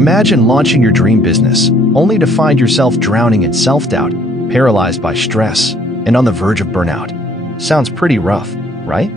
Imagine launching your dream business, only to find yourself drowning in self-doubt, paralyzed by stress, and on the verge of burnout. Sounds pretty rough, right?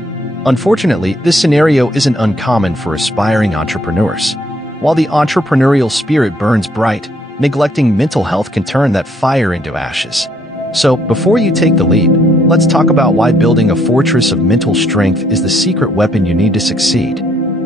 Unfortunately, this scenario isn't uncommon for aspiring entrepreneurs. While the entrepreneurial spirit burns bright, neglecting mental health can turn that fire into ashes. So, before you take the leap, let's talk about why building a fortress of mental strength is the secret weapon you need to succeed.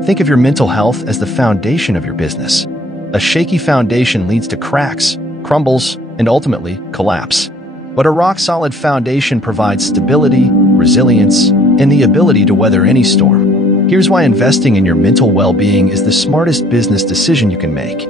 Think of your mental health as the foundation of your business. A shaky foundation leads to cracks, crumbles, and ultimately collapse. But a rock-solid foundation provides stability, resilience, and the ability to weather any storm. Here's why investing in your mental well-being is the smartest business decision you can make.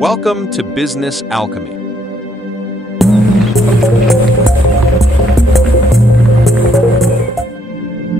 Welcome to Business Alchemy.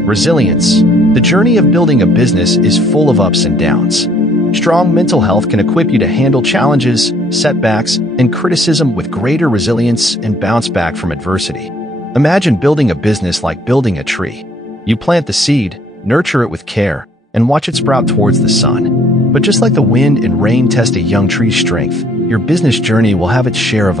Resilience. The journey of building a business is full of ups and downs. Strong mental health can equip you to handle challenges, setbacks, and criticism with greater resilience and bounce back from adversity. Imagine building a business like building a tree. You plant the seed, nurture it with care, and watch it sprout towards the sun. But just like the wind and rain test a young tree's strength, your business journey will have its share of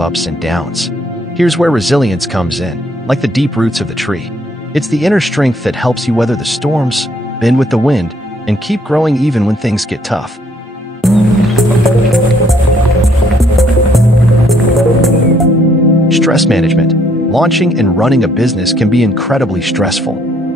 ups and downs. Here's where resilience comes in, like the deep roots of the tree. It's the inner strength that helps you weather the storms, bend with the wind, and keep growing even when things get tough. Stress management. Launching and running a business can be incredibly stressful.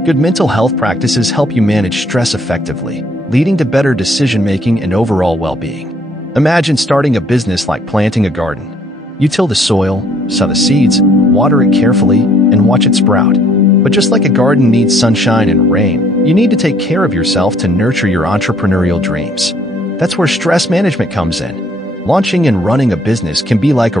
Good mental health practices help you manage stress effectively, leading to better decision-making and overall well-being. Imagine starting a business like planting a garden. You till the soil, sow the seeds, water it carefully, and watch it sprout. But just like a garden needs sunshine and rain, you need to take care of yourself to nurture your entrepreneurial dreams. That's where stress management comes in. Launching and running a business can be like a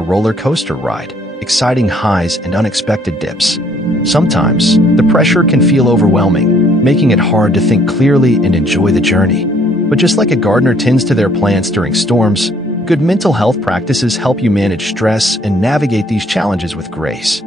roller coaster ride, exciting highs and unexpected dips. Sometimes, the pressure can feel overwhelming, making it hard to think clearly and enjoy the journey. But just like a gardener tends to their plants during storms, good mental health practices help you manage stress and navigate these challenges with grace.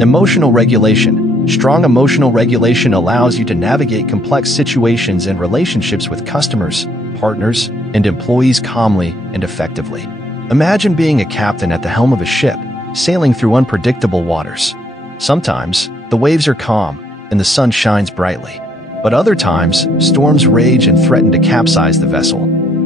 Emotional regulation Strong emotional regulation allows you to navigate complex situations and relationships with customers, partners, and employees calmly and effectively. Imagine being a captain at the helm of a ship, sailing through unpredictable waters. Sometimes, the waves are calm and the sun shines brightly. But other times, storms rage and threaten to capsize the vessel.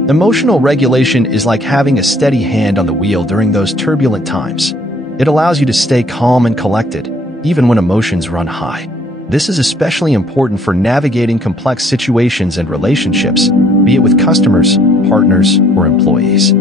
Emotional regulation is like having a steady hand on the wheel during those turbulent times. It allows you to stay calm and collected, even when emotions run high. This is especially important for navigating complex situations and relationships, be it with customers, partners, or employees.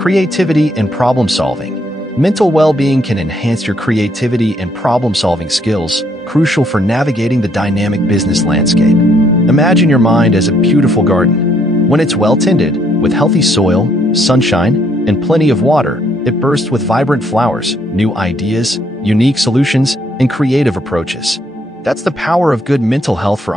Creativity and problem solving. Mental well-being can enhance your creativity and problem-solving skills, crucial for navigating the dynamic business landscape. Imagine your mind as a beautiful garden. When it's well-tended, with healthy soil, sunshine, and plenty of water, it bursts with vibrant flowers, new ideas, unique solutions, and creative approaches. That's the power of good mental health for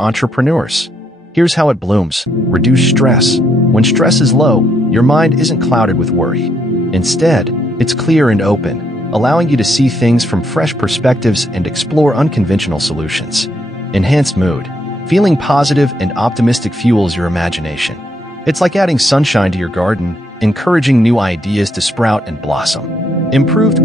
entrepreneurs. Here's how it blooms. Reduce stress. When stress is low, your mind isn't clouded with worry. Instead, it's clear and open, allowing you to see things from fresh perspectives and explore unconventional solutions. Enhanced mood. Feeling positive and optimistic fuels your imagination. It's like adding sunshine to your garden encouraging new ideas to sprout and blossom. Improved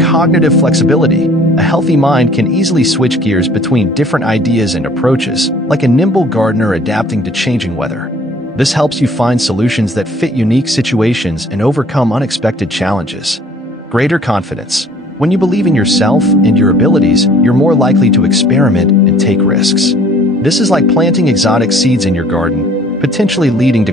cognitive flexibility. A healthy mind can easily switch gears between different ideas and approaches, like a nimble gardener adapting to changing weather. This helps you find solutions that fit unique situations and overcome unexpected challenges. Greater confidence. When you believe in yourself and your abilities, you're more likely to experiment and take risks. This is like planting exotic seeds in your garden, potentially leading to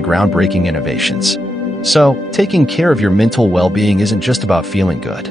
groundbreaking innovations. So, taking care of your mental well-being isn't just about feeling good.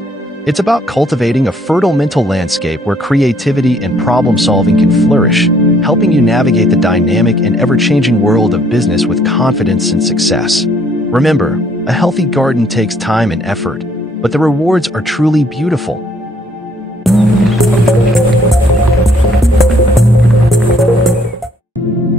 It's about cultivating a fertile mental landscape where creativity and problem-solving can flourish, helping you navigate the dynamic and ever-changing world of business with confidence and success. Remember, a healthy garden takes time and effort, but the rewards are truly beautiful.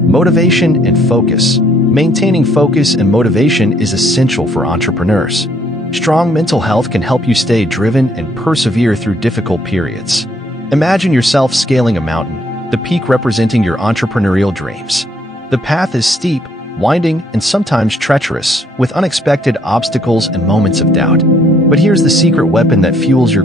Motivation and focus. Maintaining focus and motivation is essential for entrepreneurs. Strong mental health can help you stay driven and persevere through difficult periods. Imagine yourself scaling a mountain, the peak representing your entrepreneurial dreams. The path is steep, winding, and sometimes treacherous, with unexpected obstacles and moments of doubt. But here's the secret weapon that fuels your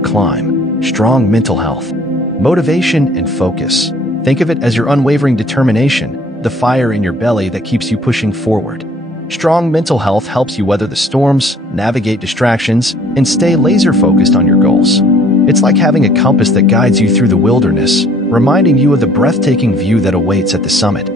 climb strong mental health, motivation, and focus. Think of it as your unwavering determination, the fire in your belly that keeps you pushing forward. Strong mental health helps you weather the storms, navigate distractions, and stay laser focused on your goals. It's like having a compass that guides you through the wilderness, reminding you of the breathtaking view that awaits at the summit.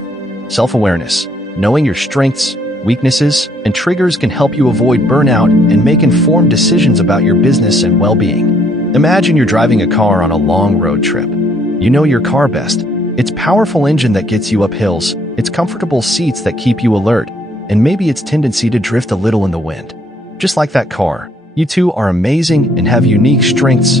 Self awareness. Knowing your strengths, weaknesses, and triggers can help you avoid burnout and make informed decisions about your business and well being. Imagine you're driving a car on a long road trip. You know your car best its powerful engine that gets you up hills, its comfortable seats that keep you alert, and maybe its tendency to drift a little in the wind. Just like that car, you too are amazing and have unique strengths,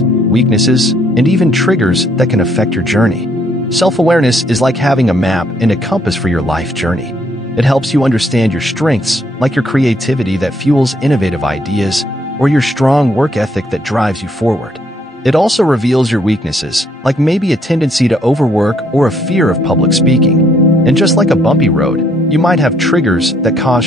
weaknesses, and even triggers that can affect your journey. Self awareness is like having a map and a compass for your life journey. It helps you understand your strengths, like your creativity that fuels innovative ideas, or your strong work ethic that drives you forward. It also reveals your weaknesses, like maybe a tendency to overwork or a fear of public speaking. And just like a bumpy road, you might have triggers that cause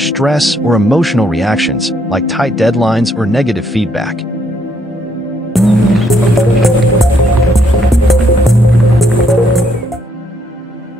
stress or emotional reactions, like tight deadlines or negative feedback.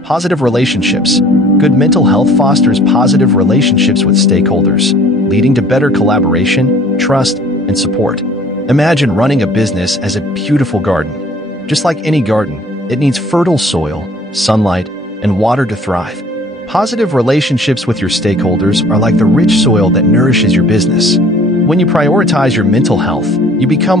Positive relationships. Good mental health fosters positive relationships with stakeholders, leading to better collaboration, trust, and support. Imagine running a business as a beautiful garden. Just like any garden, it needs fertile soil, sunlight, and water to thrive. Positive relationships with your stakeholders are like the rich soil that nourishes your business. When you prioritize your mental health, you become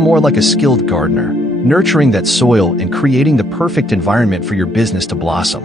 more like a skilled gardener, nurturing that soil and creating the perfect environment for your business to blossom.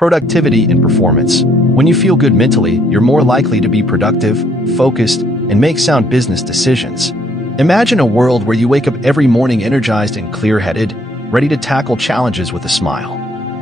Productivity and performance. When you feel good mentally, you're more likely to be productive, focused, and make sound business decisions. Imagine a world where you wake up every morning energized and clear headed, ready to tackle challenges with a smile.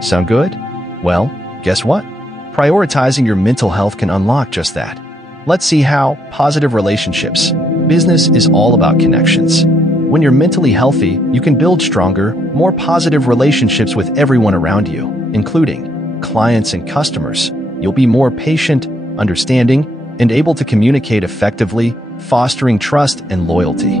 Sound good? Well, guess what? Prioritizing your mental health can unlock just that. Let's see how positive relationships. Business is all about connections. When you're mentally healthy, you can build stronger, more positive relationships with everyone around you, including clients, and customers, you'll be more patient, understanding, and able to communicate effectively, fostering trust and loyalty.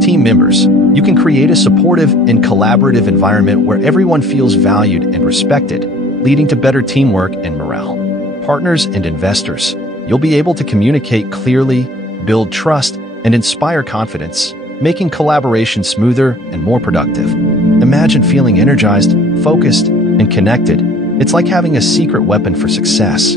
Team members, you can create a supportive and collaborative environment where everyone feels valued and respected, leading to better teamwork and morale. Partners and investors, you'll be able to communicate clearly, build trust, and inspire confidence, making collaboration smoother and more productive. Imagine feeling energized, focused, and connected it's like having a secret weapon for success.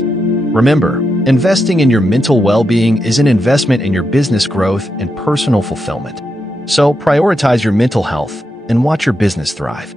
Remember, investing in your mental well being is an investment in your business growth and personal fulfillment. So prioritize your mental health and watch your business thrive.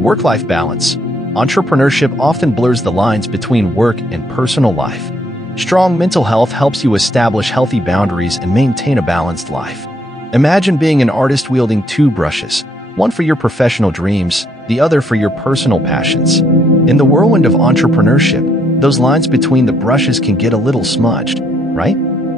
Work life balance. Entrepreneurship often blurs the lines between work and personal life. Strong mental health helps you establish healthy boundaries and maintain a balanced life. Imagine being an artist wielding two brushes, one for your professional dreams, the other for your personal passions. In the whirlwind of entrepreneurship, those lines between the brushes can get a little smudged, right?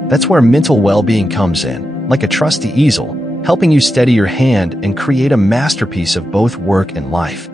That's where mental well-being comes in, like a trusty easel, helping you steady your hand and create a masterpiece of both work and life.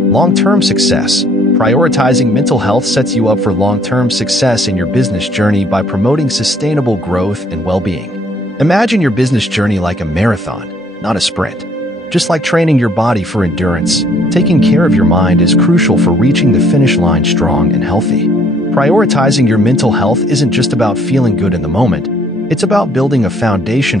Long-term success Prioritizing mental health sets you up for long-term success in your business journey by promoting sustainable growth and well-being. Imagine your business journey like a marathon, not a sprint. Just like training your body for endurance, taking care of your mind is crucial for reaching the finish line strong and healthy. Prioritizing your mental health isn't just about feeling good in the moment. It's about building a foundation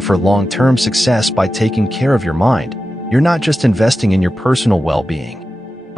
for long-term success by taking care of your mind. You're not just investing in your personal well-being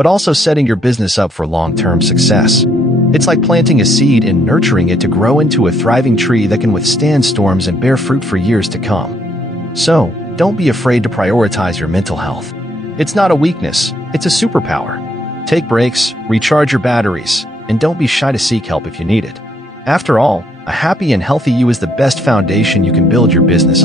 but also setting your business up for long-term success. It's like planting a seed and nurturing it to grow into a thriving tree that can withstand storms and bear fruit for years to come. So, don't be afraid to prioritize your mental health. It's not a weakness, it's a superpower. Take breaks, recharge your batteries, and don't be shy to seek help if you need it. After all, a happy and healthy you is the best foundation you can build your business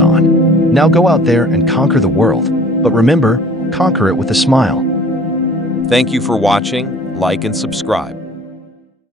on. Now go out there and conquer the world, but remember, conquer it with a smile. Thank you for watching, like and subscribe.